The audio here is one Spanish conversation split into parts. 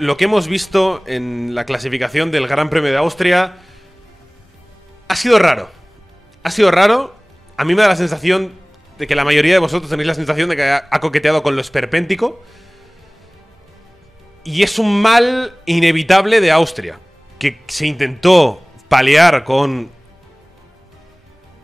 lo que hemos visto en la clasificación del Gran Premio de Austria ha sido raro. Ha sido raro. A mí me da la sensación de que la mayoría de vosotros tenéis la sensación de que ha, coqueteado con lo esperpéntico. Y es un mal inevitable de Austria. Que se intentó paliar con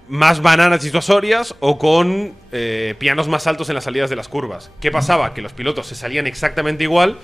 más bananas disuasorias o con eh, pianos más altos en las salidas de las curvas. ¿Qué pasaba? Que los pilotos se salían exactamente igual,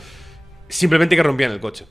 simplemente que rompían el coche.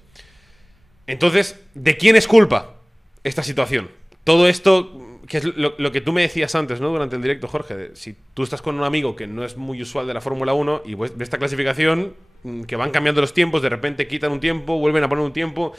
Entonces, ¿de quién es culpa esta situación? Todo esto, que es lo, que tú me decías antes, ¿no? Durante el directo, Jorge, si tú estás con un amigo que no es muy usual de la Fórmula 1 y ves esta clasificación, mm, que van cambiando los tiempos, de repente quitan un tiempo, vuelven a poner un tiempo.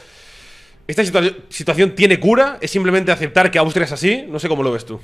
¿Esta situa- situación tiene cura? ¿Es simplemente aceptar que Austria es así? No sé cómo lo ves tú.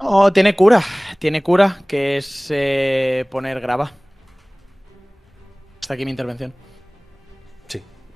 No, tiene cura. Tiene cura, que es eh, poner grava. Hasta aquí mi intervención.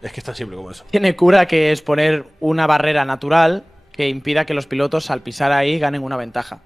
Es que es tan simple como eso. Tiene cura, que es poner una barrera natural que impida que los pilotos al pisar ahí ganen una ventaja.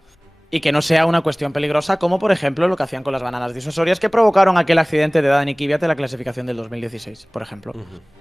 Y que no sea una cuestión peligrosa, como por ejemplo lo que hacían con las bananas disuasorias que provocaron aquel accidente de Dani Kvyat en la clasificación del 2016, por ejemplo.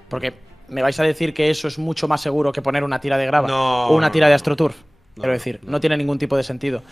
Porque me vais a decir que eso es mucho más seguro que poner una tira de grava No, o una tira de AstroTurf. No, Quiero decir, no tiene ningún tipo de sentido.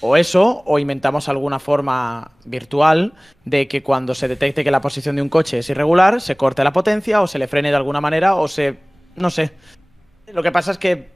O eso, o inventamos alguna forma virtual de que cuando se detecte que la posición de un coche es irregular, se corte la potencia o se le frene de alguna manera o se... no sé. Lo que pasa es que,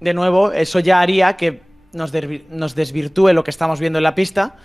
de nuevo, eso ya haría que nos, nos desvirtúe lo que estamos viendo en la pista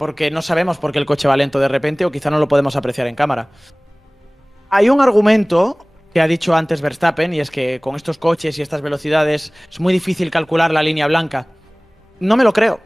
porque no sabemos por qué el coche va lento de repente o quizá no lo podemos apreciar en cámara. Hay un argumento que ha dicho antes Verstappen y es que con estos coches y estas velocidades es muy difícil calcular la línea blanca. No me lo creo.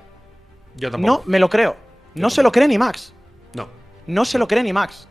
Yo No tampoco. me lo creo. No se lo cree ni Max. No. No se lo cree ni Max.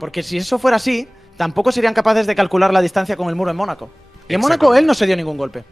Porque si eso fuera así, tampoco serían capaces de calcular la distancia con el muro en Mónaco. Y en Mónaco él no se dio ningún golpe.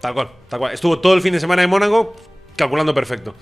Tal cual, tal cual. Estuvo todo el fin de semana en Mónaco calculando perfecto.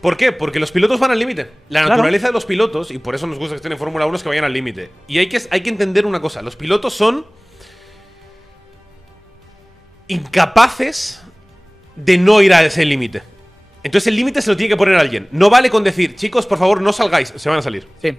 ¿Por qué? Porque los pilotos van al límite. La Claro. naturaleza de los pilotos, y por eso nos gusta que estén en Fórmula 1, es que vayan al límite. Y hay que, hay que entender una cosa: los pilotos son incapaces de no ir a ese límite. Entonces el límite se lo tiene que poner alguien. No vale con decir, chicos, por favor, no salgáis, se van a salir. Sí.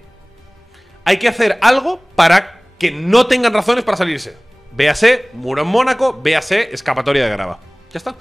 Hay que hacer algo para que no tengan razones para salirse. Véase muro en Mónaco, véase escapatoria de grava. Ya está.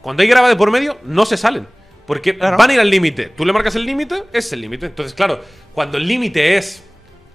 Cuando hay grava de por medio, no se salen. Porque Claro. van a ir al límite. Tú le marcas el límite, es el límite. Entonces, claro, cuando el límite es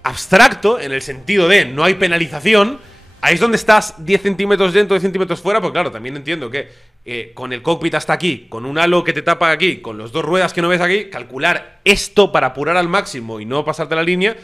abstracto, en el sentido de no hay penalización, ahí es donde estás 10 centímetros dentro, 10 centímetros fuera. Porque, claro, también entiendo que eh, con el cockpit hasta aquí, con un halo que te tapa aquí, con los dos ruedas que no ves aquí, calcular esto para apurar al máximo y no pasarte la línea.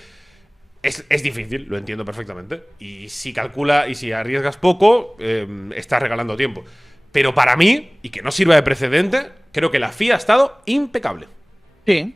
Es, es difícil, lo entiendo perfectamente. Y si calcula y si arriesgas poco, eh, estás regalando tiempo. Pero para mí, y que no sirva de precedente, creo que la FIA ha estado impecable. Sí.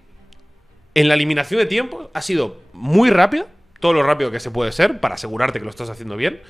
En la eliminación de tiempo ha sido muy rápida, todo lo rápido que se puede ser, para asegurarte que lo estás haciendo bien.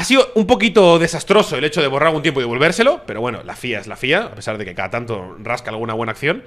Ha sido un poquito desastroso el hecho de borrar un tiempo y devolvérselo, pero bueno, la FIA es la FIA, a pesar de que cada tanto rasca alguna buena acción.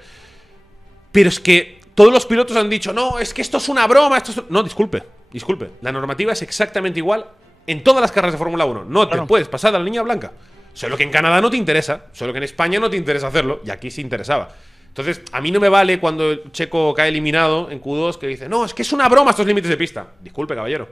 Pero es que todos los pilotos han dicho, no, es que esto es una broma, esto es... No, disculpe, disculpe. La normativa es exactamente igual en todas las carreras de Fórmula 1. No te puedes pasar de la línea blanca. Solo que en Canadá no te interesa, solo que en España no te interesa hacerlo, y aquí sí interesaba. Entonces, a mí no me vale cuando el Checo cae eliminado en Q2 que dice, no, es que es una broma estos límites de pista. Disculpe, caballero.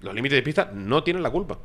Los límites de pista no tienen la culpa.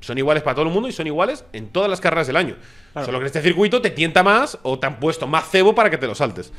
Son iguales para todo el mundo y son iguales en todas las carreras del año. Claro. Solo que en este circuito te tienta más o te han puesto más cebo para que te lo saltes.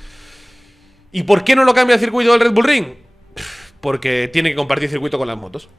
¿Y por qué no lo cambia el circuito del Red Bull Ring? Porque tiene que compartir circuito con las motos.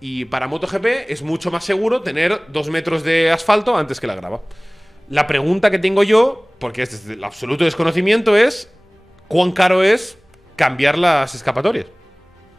Y para MotoGP es mucho más seguro tener dos metros de asfalto antes que la grava. La pregunta que tengo yo, porque es desde el absoluto desconocimiento, es ¿cuán caro es cambiar las escapatorias?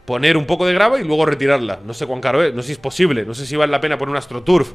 Poner un poco de grava y luego retirarla. No sé cuán caro es, no sé si es posible, no sé si vale la pena poner un AstroTurf.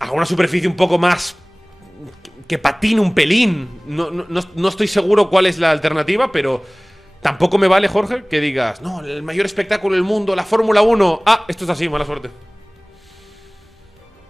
A una superficie un poco más que patine un pelín. No, no- no- no estoy seguro cuál es la alternativa, pero tampoco me vale, Jorge, que digas, no, el mayor espectáculo del mundo, la Fórmula 1. Ah, esto es así, mala suerte.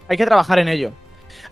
Hay que trabajar en ello.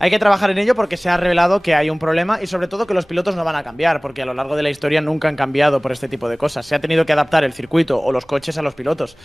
Hay que trabajar en ello porque se ha revelado que hay un problema y sobre todo que los pilotos no van a cambiar, porque a lo largo de la historia nunca han cambiado por este tipo de cosas. Se ha tenido que adaptar el circuito o los coches a los pilotos.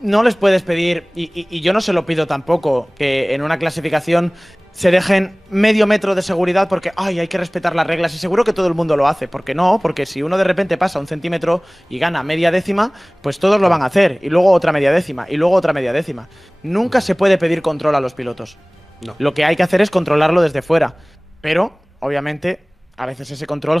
No les puedes pedir, y, yo no se lo pido tampoco, que en una clasificación se dejen medio metro de seguridad porque ay, hay que respetar las reglas y seguro que todo el mundo lo hace. Porque no, porque si uno de repente pasa un centímetro y gana media décima, pues todos lo van a hacer. Y luego otra media décima, y luego otra media décima. Nunca se puede pedir control a los pilotos. No. Lo que hay que hacer es controlarlo desde fuera. Pero, obviamente, a veces ese control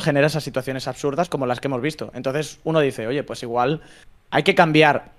genera esas situaciones absurdas como las que hemos visto. Entonces uno dice, oye, pues igual hay que cambiar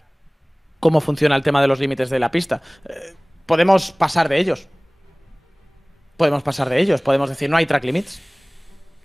cómo funciona el tema de los límites de la pista. Eh, podemos pasar de ellos. Podemos pasar de ellos. Podemos decir, no hay track limits.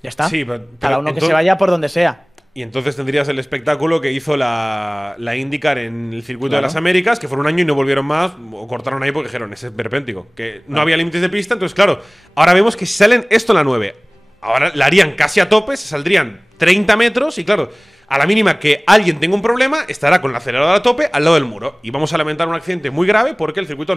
Ya está. Sí, pero- Cada uno que se vaya por donde sea. Y entonces tendrías el espectáculo que hizo la, la IndyCar en el circuito de las Américas, que fueron un año y no volvieron más, o cortaron ahí porque dijeron, ese es perpéntico, que no había límites de pista. Entonces, claro, ahora vemos que si salen esto en la 9. Ahora la harían casi a tope, se saldrían 30 metros y, claro, a la mínima que alguien tenga un problema, estará con el acelerador a tope al lado del muro. Y vamos a lamentar un accidente muy grave porque el circuito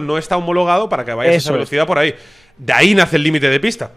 no está homologado para que vaya a esa es. velocidad por ahí. De ahí nace el límite de pista.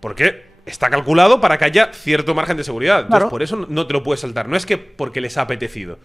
Porque está calculado para que haya cierto margen de seguridad. Entonces, Claro. por eso no te lo puedes saltar. No es que porque les ha apetecido.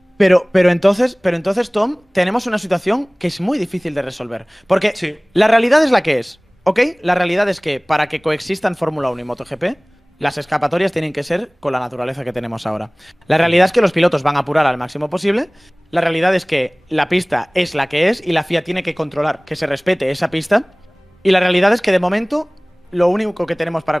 Pero, pero entonces, pero entonces, Tom, tenemos una situación que es muy difícil de resolver. Porque Sí. la realidad es la que es. ¿Ok? La realidad es que para que coexistan Fórmula 1 y MotoGP, las escapatorias tienen que ser con la naturaleza que tenemos ahora. La realidad es que los pilotos van a apurar al máximo posible. La realidad es que la pista es la que es y la FIA tiene que controlar que se respete esa pista. Y la realidad es que de momento lo único que tenemos para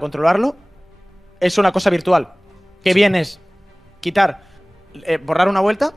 controlarlo es una cosa virtual. Que bien es quitar, eh, borrar una vuelta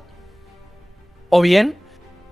o bien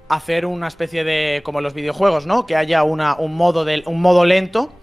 hacer una especie de como en los videojuegos, ¿no? Que haya una, un modo un modo lento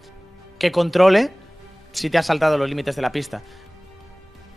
que controle si te has saltado los límites de la pista.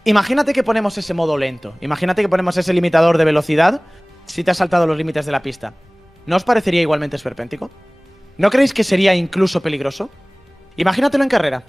Imagínate que ponemos ese modo lento. Imagínate que ponemos ese limitador de velocidad si te has saltado los límites de la pista. ¿No os parecería igualmente esperpéntico? ¿No creéis que sería incluso peligroso? Imagínatelo en carrera.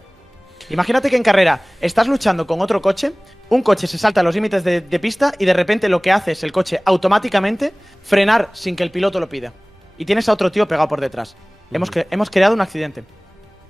Imagínate que en carrera estás luchando con otro coche, un coche se salta los límites de, de pista y de repente lo que hace es el coche automáticamente frenar sin que el piloto lo pida. Y tienes a otro tío pegado por detrás. hemos, cre- hemos creado un accidente.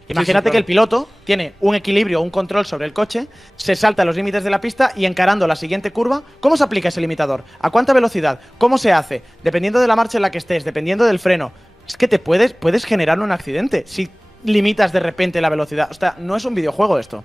Imagínate claro. que el piloto tiene un equilibrio, un control sobre el coche, se salta los límites de la pista y encarando la siguiente curva, ¿cómo se aplica ese limitador? ¿A cuánta velocidad? ¿Cómo se hace? Dependiendo de la marcha en la que estés, dependiendo del freno. Es que te puedes, puedes generar un accidente si limitas de repente la velocidad. O sea, no es un videojuego esto.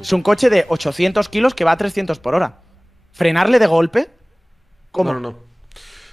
Es un coche de 800 kilos que va a 300 por hora. ¿Frenarle de golpe? ¿Cómo? No, no, no.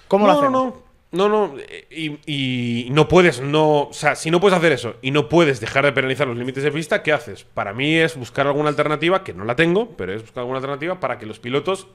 ¿Cómo no, lo hacemos? No, no. No, no, eh, y, y no puedes, no, o sea, si no puedes hacer eso y no puedes dejar de penalizar los límites de pista, ¿qué haces? Para mí es buscar alguna alternativa, que no la tengo, pero es buscar alguna alternativa para que los pilotos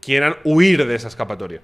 quieran huir de esa escapatoria.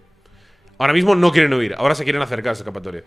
Ahora mismo no quieren huir, ahora se quieren acercar a esa escapatoria.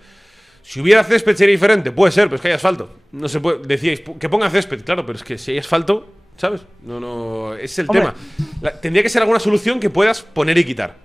Si hubiera césped sería diferente, puede ser, pero es que hay asfalto. No se puede, decíais, que ponga césped, claro, pero es que si hay asfalto, ¿sabes? No, no, ese es el Hombre. tema. La- tendría que ser alguna solución que puedas poner y quitar.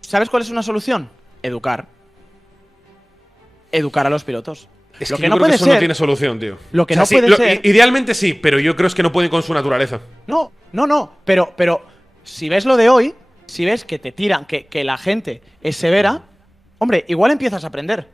¿Sabes cuál es una solución? Educar. Educar a los pilotos. Es lo que, que yo no creo que puede eso ser. no tiene solución, tío. Lo que O sea, no sí, puede lo- ser- Idealmente sí, pero yo creo es que no pueden con su naturaleza. No, no, no. Pero, pero, si ves lo de hoy, si ves que te tiran, que, que la gente es severa, hombre, igual empiezas a aprender.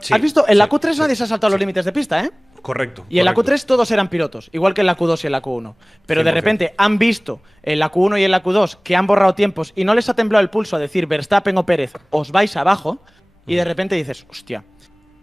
Sí, ¿Has visto? En la sí, Q3 sí, nadie se ha saltado los límites de pista, ¿eh? Correcto. Y en la correcto. Q3 todos eran pilotos, igual que en la Q2 y en la Q1. Pero de 100%. repente han visto en la Q1 y en la Q2 que han borrado tiempos y no les ha temblado el pulso a decir Verstappen o Pérez, os vais abajo. Y de repente dices, hostia.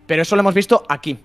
Pero eso lo hemos visto aquí.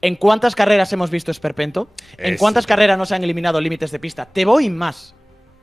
¿En cuántas carreras hemos visto esperpento? ¿En cuántas carreras no se han eliminado límites de pista? Te voy más.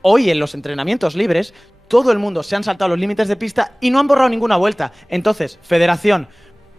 Hoy en los entrenamientos libres, todo el mundo se han saltado los límites de pista y no han borrado ninguna vuelta. Entonces, Federación,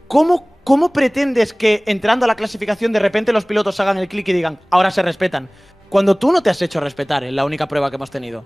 ¿cómo, ¿cómo pretendes que entrando a la clasificación de repente los pilotos hagan el clic y digan, ahora se respetan? Cuando tú no te has hecho respetar en la única prueba que hemos tenido.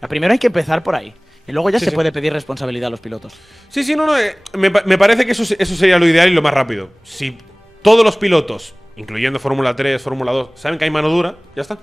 La primero hay que empezar por ahí. Y luego ya Sí, se sí. puede pedir responsabilidad a los pilotos. Sí, sí, no, no. eh, me, me parece que eso, eso sería lo ideal y lo más rápido. Si todos los pilotos, incluyendo Fórmula 3, Fórmula 2, saben que hay mano dura, ya está.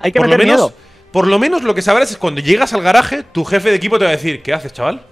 Hay que por, lo menos, miedo. por lo menos lo que sabrás es cuando llegas al garaje, tu jefe de equipo te va a decir, ¿qué haces, chaval?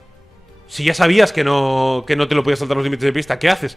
Si ya sabías que no, que no te lo podías saltar los límites de pista, ¿qué haces?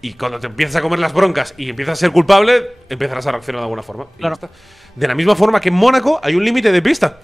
Y cuando te empiezas a comer las broncas y empiezas a ser culpable, empezarás a reaccionar de alguna forma. Claro. De la misma forma que en Mónaco hay un límite de pista.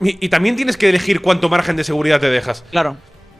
Y, y también tienes que elegir cuánto margen de seguridad te dejas. Claro.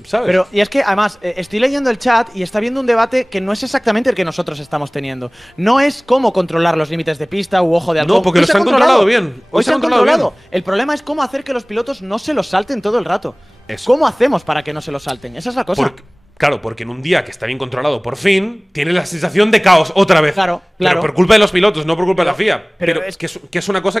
¿Sabes? Pero, y es que además, eh, estoy leyendo el chat y está viendo un debate que no es exactamente el que nosotros estamos teniendo. No es cómo controlar los límites de pista u ojo de halcón. No, porque los han controlado bien. Hoy, se han controlado. El problema es cómo hacer que los pilotos no se los salten todo el rato. Eso. ¿Cómo hacemos para que no se los salten? Esa es la cosa. Porque- Claro, porque en un día que está bien controlado por fin, tiene la sensación de caos otra vez. Claro, Pero claro. por culpa de los pilotos, no por culpa de la FIA. pero Pero, es- que, es, que es una cosa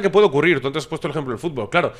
que puede ocurrir. Tú antes has puesto el ejemplo del fútbol, claro.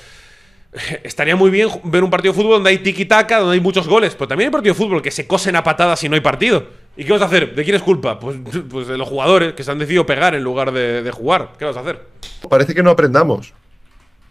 Estaría muy bien ver un partido de fútbol donde hay tiki-taka, donde hay muchos goles. Pero también hay partido de fútbol que se cosen a patadas y no hay partido. ¿Y qué vas a hacer? ¿De quién es culpa? Pues, pues de los jugadores que se han decidido pegar en lugar de, de jugar. ¿Qué vas a hacer? Parece que no aprendamos.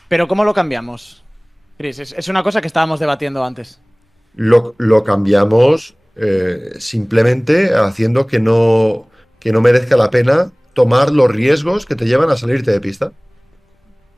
Pero ¿cómo lo cambiamos? Chris, es, es una cosa que estábamos debatiendo antes. Lo, lo cambiamos eh, simplemente haciendo que no, que no merezca la pena tomar los riesgos que te llevan a salirte de pista.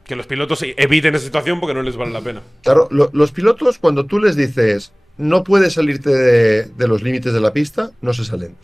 Que los pilotos eviten esa situación porque no les vale la pena. Claro, lo- los pilotos cuando tú les dices no puedes salirte de, de los límites de la pista, no se salen.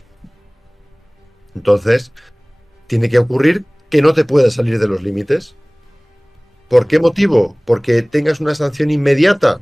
Entonces, tiene que ocurrir que no te puedas salir de los límites. ¿Por qué motivo? Porque tengas una sanción inmediata.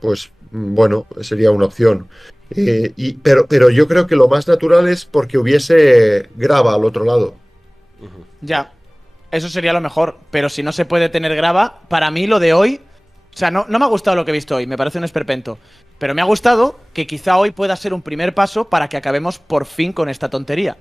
Pues mm, bueno, sería una opción. Eh, y, pero, pero yo creo que lo más natural es porque hubiese grava al otro lado. Ya. Eso sería lo mejor. Pero si no se puede tener grava, para mí lo de hoy. O sea, no, no me ha gustado lo que he visto hoy, me parece un esperpento. Pero me ha gustado que quizá hoy pueda ser un primer paso para que acabemos por fin con esta tontería.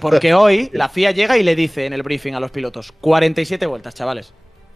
Porque hoy la FIA llega y le dice en el briefing a los pilotos: 47 vueltas, chavales.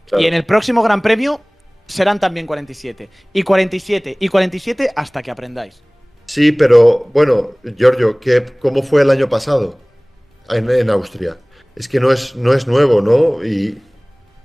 Claro. Y en el próximo Gran Premio serán también 47. Y 47 y 47 hasta que aprendáis. Sí, pero bueno, Giorgio, ¿qué, ¿cómo fue el año pasado en, en Austria? Es que no es, no es nuevo, ¿no? Y,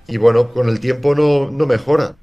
y bueno, con el tiempo no, no mejora.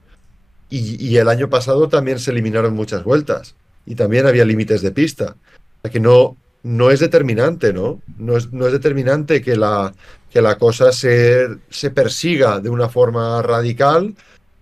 Y, y el año pasado también se eliminaron muchas vueltas. Y también había límites de pista. O sea que no, no es determinante, ¿no? No es, no es determinante que la, que la cosa se, se persiga de una forma radical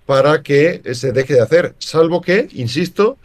para que se deje de hacer. Salvo que, insisto,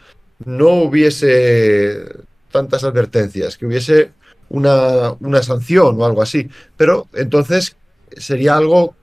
no hubiese tantas advertencias, que hubiese una, una sanción o algo así. Pero entonces sería algo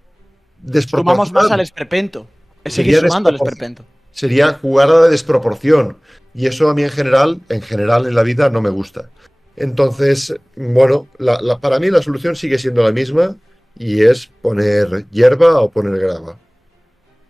Sumamos desproporcionado. más al esperpento. Es seguir Sería sumando al esperpento. Sería jugar a la desproporción. Y eso a mí en general, en general en la vida no me gusta. Entonces, bueno, la- la- para mí la solución sigue siendo la misma y es poner hierba o poner grava.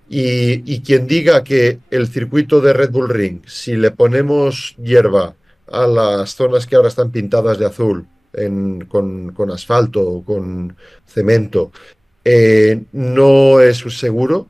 Y, y quien diga que el circuito de Red Bull Ring, si le ponemos hierba a las zonas que ahora están pintadas de azul en- con, con asfalto o con cemento, eh, no es seguro,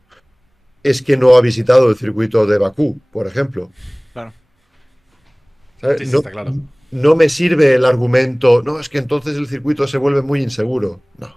es que no ha visitado el circuito de Bakú, por ejemplo. Claro. Sí, sí, no, está claro. No me sirve el argumento, no, es que entonces el circuito se vuelve muy inseguro. No,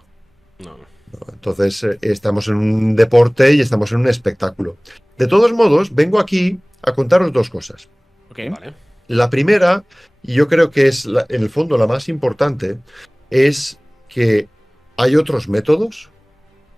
No. no. Entonces eh, estamos en un deporte y estamos en un espectáculo. De todos modos, vengo aquí a contaros dos cosas. Ok. Vale. La primera, y yo creo que es la- en el fondo la más importante, es que hay otros métodos,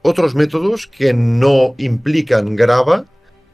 otros métodos que no implican grava,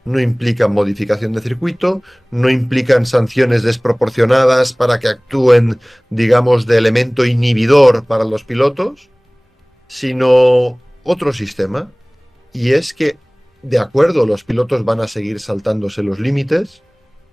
no implican modificación de circuito, no implican sanciones desproporcionadas para que actúen, digamos, de elemento inhibidor para los pilotos, sino otro sistema. Y es que, de acuerdo, los pilotos van a seguir saltándose los límites,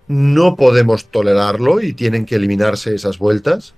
no podemos tolerarlo y tienen que eliminarse esas vueltas.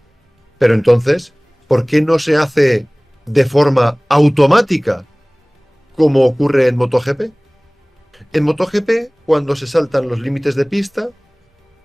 Pero entonces, ¿por qué no se hace de forma automática como ocurre en MotoGP? En MotoGP, cuando se saltan los límites de pista,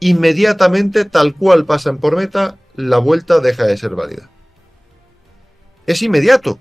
inmediatamente, tal cual pasan por meta, la vuelta deja de ser válida. Es inmediato.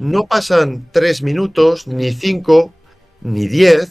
No pasan tres minutos, ni cinco, ni diez,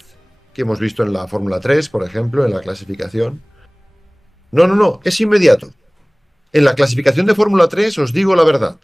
que hemos visto en la Fórmula 3, por ejemplo, en la clasificación. No, no, no, es inmediato. En la clasificación de Fórmula 3 os digo la verdad.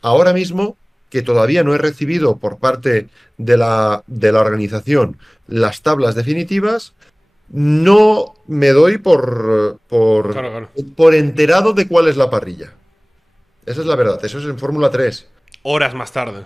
Ahora mismo, que todavía no he recibido por parte de la, de la organización las tablas definitivas, no me doy por, por, Claro, claro. por enterado de cuál es la parrilla. Esa es la verdad, eso es en Fórmula 3 Horas más tarde.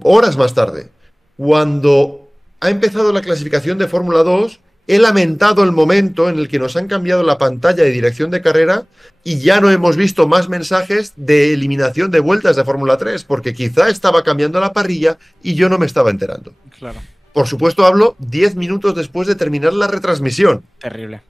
horas más tarde, cuando ha empezado la clasificación de Fórmula 2, he lamentado el momento en el que nos han cambiado la pantalla de dirección de carrera y ya no hemos visto más mensajes de eliminación de vueltas de Fórmula 3, porque quizá estaba cambiando la parrilla y yo no me estaba enterando. Claro. Por supuesto, hablo 10 minutos después de terminar la retransmisión. Terrible.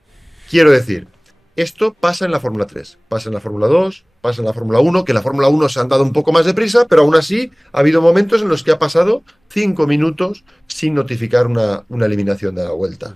Quiero decir, esto pasa en la Fórmula 3, pasa en la Fórmula 2, pasa en la Fórmula 1, que la Fórmula 1 se han dado un poco más de prisa, pero aún así ha habido momentos en los que ha pasado 5 minutos sin notificar una, una eliminación de la vuelta.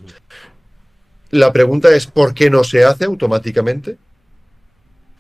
La pregunta es, ¿por qué no se hace automáticamente?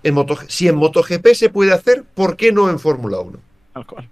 en Moto, si en MotoGP se puede hacer, ¿por qué no en Fórmula 1? Tal cual.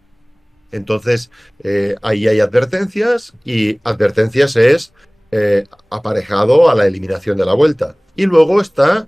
Entonces, eh, ahí hay advertencias y advertencias es eh, aparejado a la eliminación de la vuelta. Y luego está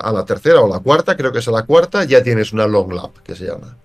a la tercera o la cuarta, creo que es a la cuarta, ya tienes una long lap, que se llama.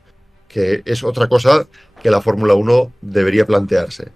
Que es otra cosa que la Fórmula 1 debería plantearse.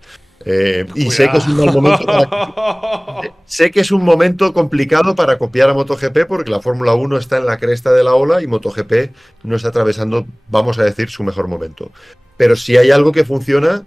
Eh, y sé que es un mal momento para- sé que es un momento complicado para copiar a MotoGP porque la Fórmula 1 está en la cresta de la ola y MotoGP no está atravesando, vamos a decir, su mejor momento. Pero si hay algo que funciona,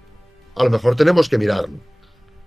a lo mejor tenemos que mirarlo.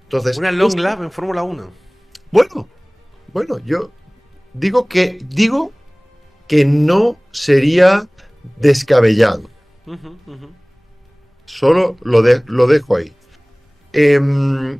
Entonces, Una long lap en Fórmula 1. bueno, bueno, yo digo que digo que no sería descabellado. Solo lo, de- lo dejo ahí. Em,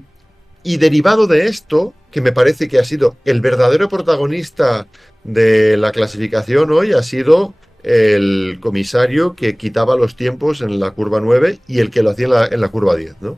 y derivado de esto, que me parece que ha sido el verdadero protagonista de la clasificación hoy, ha sido el comisario que quitaba los tiempos en la curva 9 y el que lo hacía en la, en la curva 10, ¿no?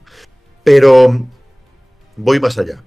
Pero voy más allá.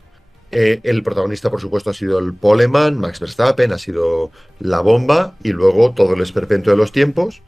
Eh, el protagonista, por supuesto, ha sido el Poleman, Max Verstappen, ha sido la bomba y luego todo el esperpento de los tiempos,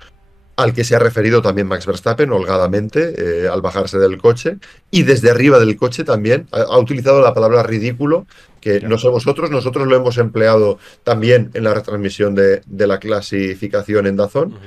al que se ha referido también Max Verstappen holgadamente eh, al bajarse del coche y desde arriba del coche también ha, ha utilizado la palabra ridículo, que no sé vosotros, nosotros lo hemos empleado también en la retransmisión de, de la clasificación en Dazón.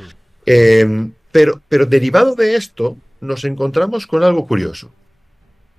Eh, pero, pero derivado de esto, nos encontramos con algo curioso.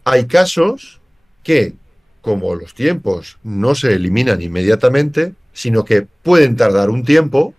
Hay casos que, como los tiempos no se eliminan inmediatamente, sino que pueden tardar un tiempo,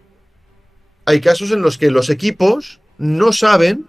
hay casos en los que los equipos no saben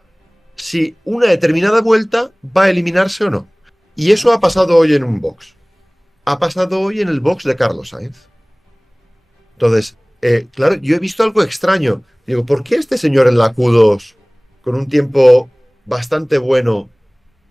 si una determinada vuelta va a eliminarse o no. Y eso ha pasado hoy en un box. Ha pasado hoy en el box de Carlos Sainz. Entonces, eh, claro, yo he visto algo extraño. Digo, ¿por qué este señor en la Q2, con un tiempo bastante bueno,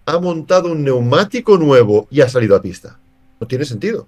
ha montado un neumático nuevo y ha salido a pista? No tiene sentido.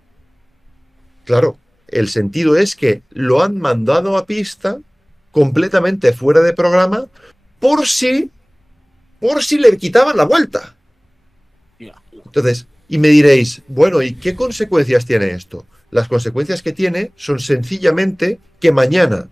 Claro, el sentido es que lo han mandado a pista completamente fuera de programa por si, por si le quitaban la vuelta. Entonces, y me diréis, bueno, ¿y qué consecuencias tiene esto? Las consecuencias que tiene son sencillamente que mañana,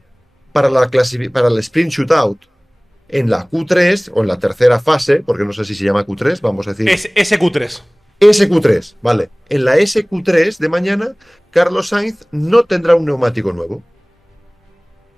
para, la para el sprint shootout, en la Q3 o en la tercera fase, porque no sé si se llama Q3, vamos a decir Es SQ3. SQ3, vale. En la SQ3 de mañana, Carlos Sainz no tendrá un neumático nuevo,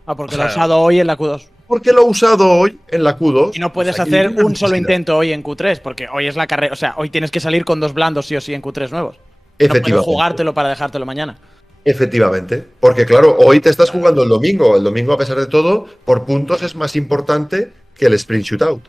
Ah, porque O lo ha usado hoy en la Q2. porque lo ha usado hoy en la Q2. Y no puedes O sea, que hacer no un solo intento hoy en Q3, porque hoy es la carrera. O sea, hoy tienes que salir con dos blandos sí o sí en Q3 nuevos. No puedes Efectivamente. jugártelo para dejártelo mañana. Efectivamente. Porque claro, hoy te estás jugando el domingo. El domingo, a pesar de todo, por puntos es más importante que el sprint shootout.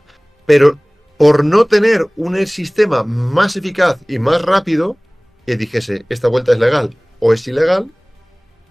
Pero por no tener un sistema más eficaz y más rápido, que dijese, esta vuelta es legal o es ilegal,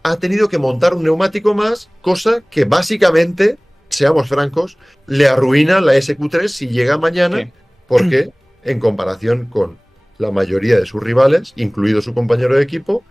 ha tenido que montar un neumático más, cosa que básicamente, seamos francos, le arruina la SQ3 si llega mañana, Sí. porque en comparación con la mayoría de sus rivales, incluido su compañero de equipo,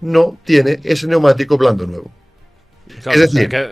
no tiene ese neumático blando nuevo. Claro, Es decir- que-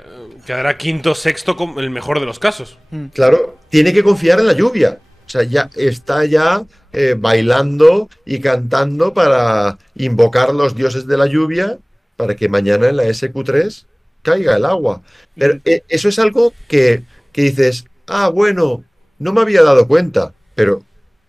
quedará quinto, sexto, con el mejor de los casos. Claro, tiene que confiar en la lluvia. O sea, ya está ya eh, bailando y cantando para invocar los dioses de la lluvia para que mañana en la SQ3 caiga el agua. Pero eh, eso es algo que, que dices, ah, bueno, no me había dado cuenta, pero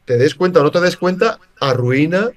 te des cuenta o no te des cuenta, arruina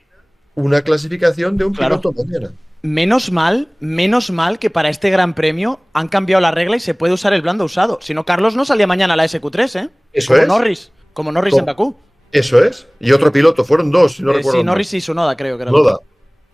una clasificación de un Claro. piloto mañana. Menos mal, menos mal que para este gran premio han cambiado la regla y se puede usar el blando usado. Si no, Carlos no salía mañana a la SQ3, ¿eh? Eso como es. Norris. Como Norris Como- en Bakú. Eso es. Y otro piloto, fueron dos, si no Eh, recuerdo sí, mal. Norris y Sunoda, creo que era. Noda.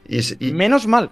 Y, Menos mal.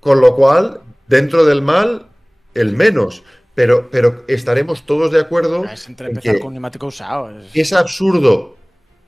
Con lo cual, dentro del mal, el menos. Pero, pero estaremos todos de acuerdo Es entre en empezar que con neumático usado. es- es absurdo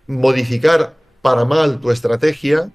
modificar para mal tu estrategia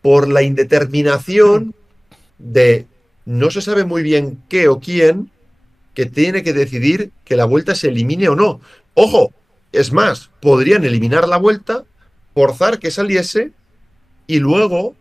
por la indeterminación de no se sabe muy bien qué o quién que tiene que decidir que la vuelta se elimine o no. Ojo, es más, podrían eliminar la vuelta, forzar que saliese y luego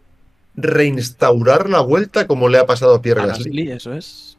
reinstaurar la vuelta como le ha pasado a Pierre. Gasly, eso es.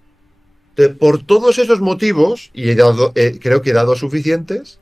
De- por todos esos motivos, y he dado, eh, creo que he dado suficientes,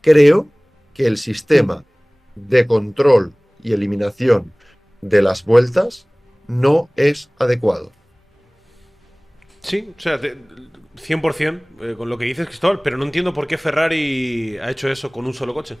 creo que el sistema de control y eliminación de las vueltas no es adecuado. Sí, o sea, te- 100% eh, con lo que dices, Cristóbal, pero no entiendo por qué Ferrari ha hecho eso con un solo coche.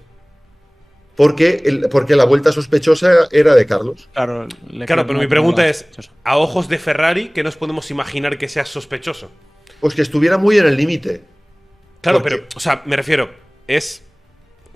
Porque, el- porque la vuelta sospechosa era de Carlos. Claro, Claro, pero mi pregunta es, a ojos de Ferrari, ¿qué nos podemos imaginar que sea sospechoso? Pues que estuviera muy en el límite. Claro, Porque- pero, o sea, me refiero, es.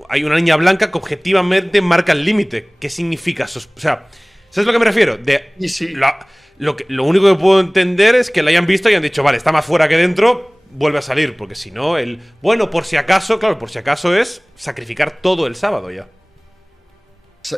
Hay una línea blanca que objetivamente marca el límite. ¿Qué significa? O sea, ¿sabes a lo que me refiero? De, Y sí. la- lo, que, lo único que puedo entender es que la hayan visto y han dicho, vale, está más fuera que dentro, vuelve a salir. Porque si no, el. Bueno, por si acaso, claro, por si acaso es sacrificar todo el sábado ya.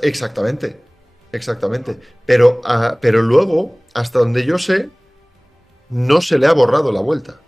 Exactamente. Exactamente. Pero, ah, pero luego, hasta donde yo sé, no se le ha borrado la vuelta.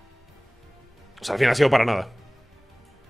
O sea, al final ha sido para nada.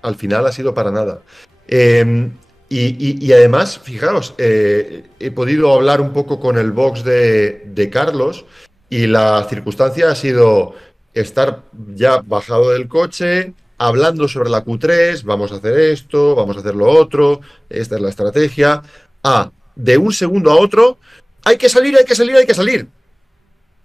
Al final ha sido para nada. Eh, y, además, fijaos, eh, he podido hablar un poco con el box de, Carlos y la circunstancia ha sido estar ya bajado del coche, hablando sobre la Q3, vamos a hacer esto, vamos a hacer lo otro, esta es la estrategia. A, de un segundo a otro, hay que salir, hay que salir, hay que salir.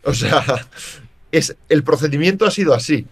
O sea, es, el procedimiento ha sido así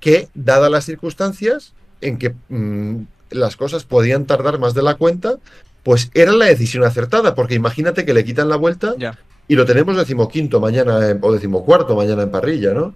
que, dadas las circunstancias en que mm, las cosas podían tardar más de la cuenta, pues era la decisión acertada, porque imagínate que le quitan la vuelta Ya. y lo tenemos decimoquinto mañana en- o decimocuarto mañana en parrilla, ¿no?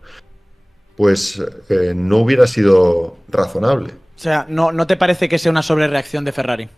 Pues eh, no hubiera sido razonable. O sea, ¿no, ¿no te parece que sea una sobrereacción de Ferrari?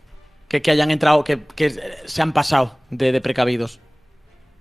Que, que hayan entrado, que, que se han pasado de, de precavidos.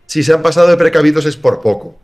Si se han pasado de precavidos es por poco.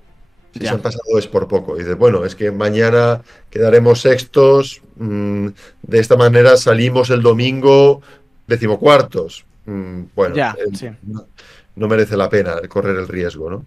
Si Ya. se han pasado es por poco. Y dices, bueno, es que mañana quedaremos sextos. mm, de esta manera salimos el domingo decimocuartos. Mm, bueno, Ya, eh, sí. no, no merece la pena correr el riesgo, ¿no?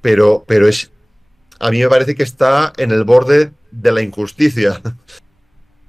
Pero, pero es. A mí me parece que está en el borde de la injusticia.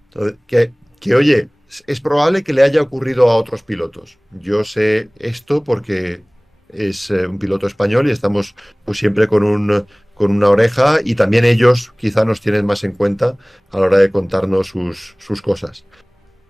Entonces, que, que, oye, es- es probable que le haya ocurrido a otros pilotos. Yo sé esto porque es eh, un piloto español y estamos pues siempre con un con una oreja y también ellos quizá nos tienen más en cuenta a la hora de contarnos sus, sus cosas.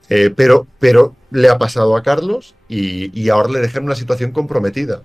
Eh, pero, pero le ha pasado a Carlos y, y ahora le deja en una situación comprometida.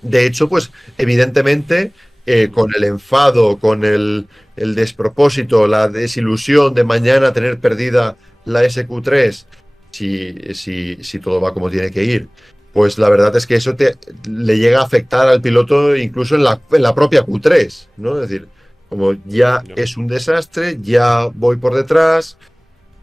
De hecho, pues evidentemente eh, con el enfado, con el, el despropósito, la desilusión de mañana tener perdida la SQ3, si, si, si todo va como tiene que ir, pues la verdad es que eso te, le llega a afectar al piloto incluso en la, en la propia Q3, ¿no? Es decir, como ya es un desastre, ya voy por detrás,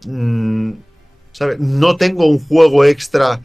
mm, ¿sabe? No tengo un juego extra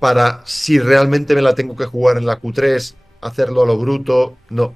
para si realmente me la tengo que jugar en la Q3, hacerlo a lo bruto, no,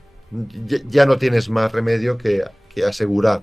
ya, ya no tienes más remedio que, que asegurar.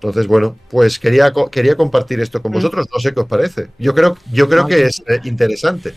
Entonces, bueno, pues quería, quería compartir esto con Mm. vosotros, no sé qué os parece. Yo creo, yo creo que es eh, interesante.